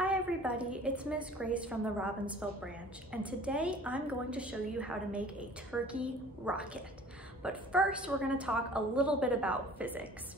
Hi everybody, it's Ms. Grace from the Robbinsville branch, and today I'm going to show you how to make a turkey rocket. But first, we're gonna talk a little bit about physics.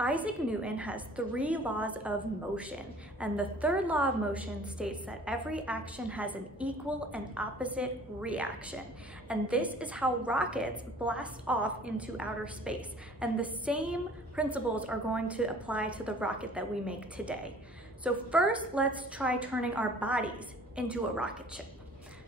Isaac Newton has three laws of motion, and the third law of motion states that every action has an equal and opposite reaction. And this is how rockets blast off into outer space. And the same principles are going to apply to the rocket that we make today. So first, let's try turning our bodies into a rocket ship.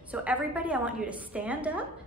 So everybody, I want you to stand up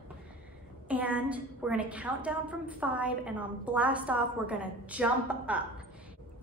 and we're gonna count down from five and on blast off, we're gonna jump up.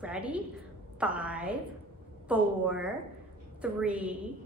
Ready? Five, four, three,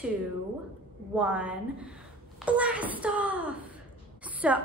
two, one, blast off. So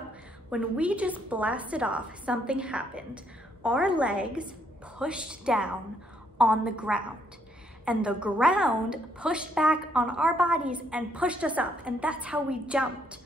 when we just blasted off, something happened. Our legs pushed down on the ground and the ground pushed back on our bodies and pushed us up and that's how we jumped.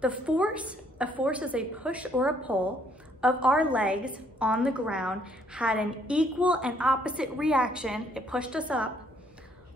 The force, a force is a push or a pull of our legs on the ground had an equal and opposite reaction. It pushed us up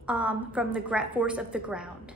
um, from the force of the ground.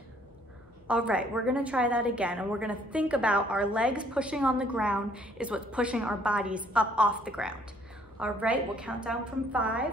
All right, we're gonna try that again and we're gonna think about our legs pushing on the ground is what's pushing our bodies up off the ground. All right, we'll count down from five,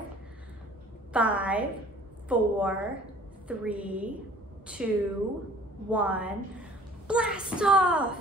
five, four, three, two, one, blast off!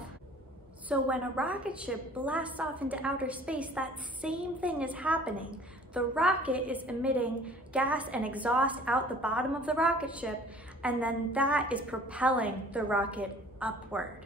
So when a rocket ship blasts off into outer space, that same thing is happening. The rocket is emitting gas and exhaust out the bottom of the rocket ship, and then that is propelling the rocket upward.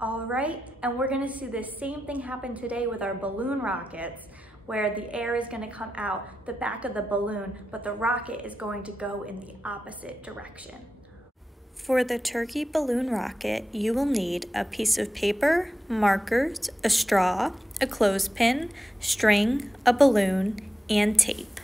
All right, and we're gonna see the same thing happen today with our balloon rockets, where the air is gonna come out the back of the balloon, but the rocket is going to go in the opposite direction. For the turkey balloon rocket, you will need a piece of paper, markers, a straw, a clothespin, string, a balloon, and tape.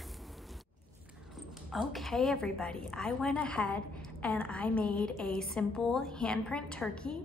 Okay, everybody, I went ahead and I made a simple handprint turkey.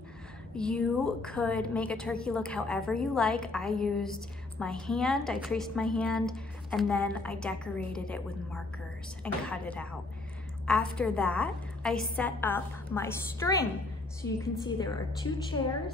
You could make a turkey look however you like. I used my hand, I traced my hand, and then I decorated it with markers and cut it out. After that, I set up my string. So you can see there are two chairs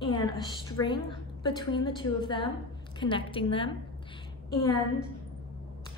and a string between the two of them, connecting them. And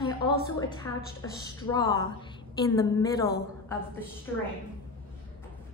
I also attached a straw in the middle of the string.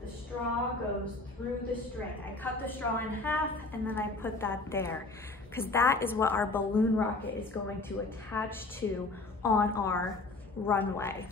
The straw goes through the string. I cut the straw in half and then I put that there because that is what our balloon rocket is going to attach to on our runway.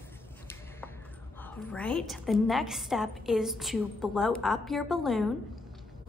All right, the next step is to blow up your balloon.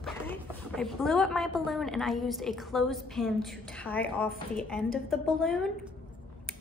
Okay, I blew up my balloon and I used a clothespin to tie off the end of the balloon.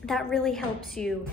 That really helps you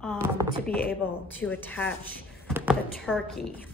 um, to be able to attach the turkey.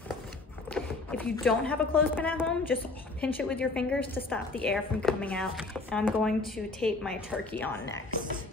If you don't have a clothespin at home, just pinch it with your fingers to stop the air from coming out. And I'm going to tape my turkey on next.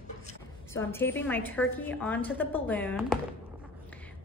So I'm taping my turkey onto the balloon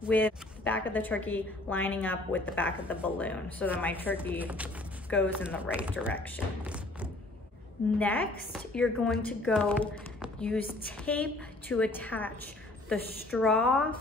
with the back of the turkey lining up with the back of the balloon so that my turkey goes in the right direction. Next, you're going to go use tape to attach the straw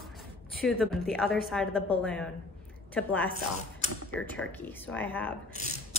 to the, the other side of the balloon to blast off your turkey. So I have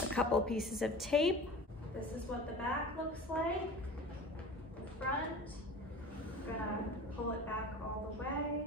a couple pieces of tape. This is what the back looks like. The front, I'm gonna pull it back all the way.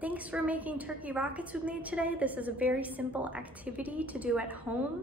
Thanks for making turkey rockets with me today. This is a very simple activity to do at home.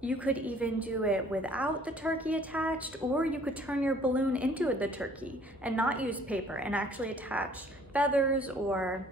You could even do it without the turkey attached, or you could turn your balloon into the turkey and not use paper and actually attach feathers or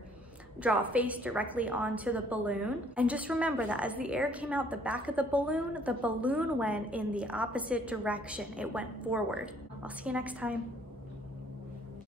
draw a face directly onto the balloon. And just remember that as the air came out the back of the balloon, the balloon went in the opposite direction. It went forward. I'll see you next time.